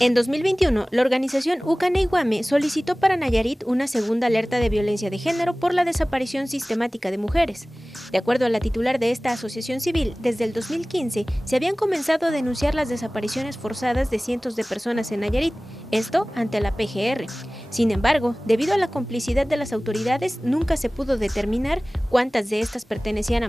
En 2021, la organización Ucaneiguame solicitó para Nayarit una segunda alerta de violencia de género por la desaparición sistemática de mujeres. De acuerdo a la titular de esta asociación civil, desde el 2015 se habían comenzado a denunciar las desapariciones forzadas de cientos de personas en Nayarit, esto ante la PGR. Sin embargo, debido a la complicidad de las autoridades, nunca se pudo determinar cuántas de estas pertenecían a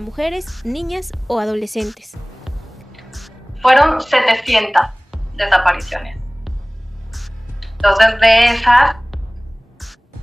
mujeres, niñas o adolescentes. Fueron 700 desapariciones entonces, de esas,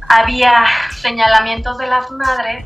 había señalamientos de las madres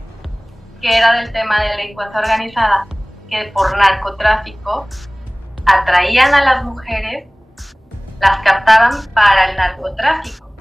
que era del tema de delincuencia organizada, que por narcotráfico atraían a las mujeres, las captaban para el narcotráfico.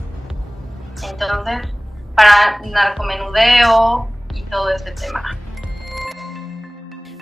Entonces, para narcomenudeo y todo este tema.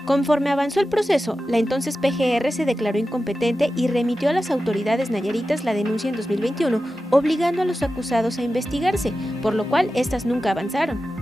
Conforme avanzó el proceso, la entonces PGR se declaró incompetente y remitió a las autoridades nayaritas la denuncia en 2021, obligando a los acusados a investigarse, por lo cual estas nunca avanzaron.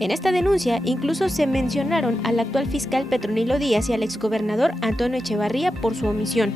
En esta denuncia incluso se mencionaron al actual fiscal Petronilo Díaz y al exgobernador Antonio Echevarría por su omisión.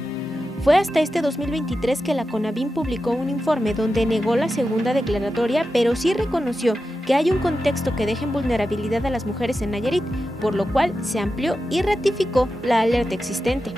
Fue hasta este 2023 que la CONAVIM publicó un informe donde negó la segunda declaratoria, pero sí reconoció que hay un contexto que deja en vulnerabilidad a las mujeres en Nayarit, por lo cual se amplió y ratificó la alerta existente.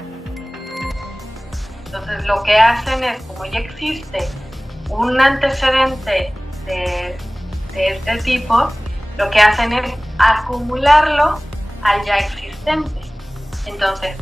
Entonces lo que hacen es, como ya existe un antecedente de, de este tipo, lo que hacen es acumularlo al ya existente. Entonces,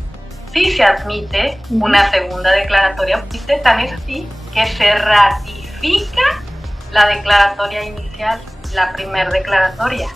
sí se admite una segunda declaratoria, tan es así que se ratifica la declaratoria inicial, la primer declaratoria.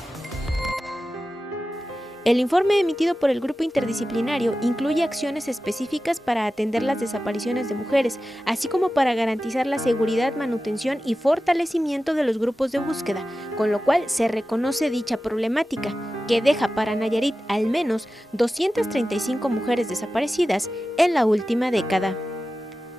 El informe emitido por el grupo interdisciplinario incluye acciones específicas para atender las desapariciones de mujeres, así como para garantizar la seguridad, manutención y fortalecimiento de los grupos de búsqueda, con lo cual se reconoce dicha problemática, que deja para Nayarit al menos 235 mujeres desaparecidas en la última década.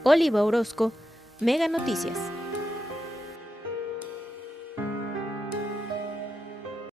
Oliva Orozco, Mega Noticias.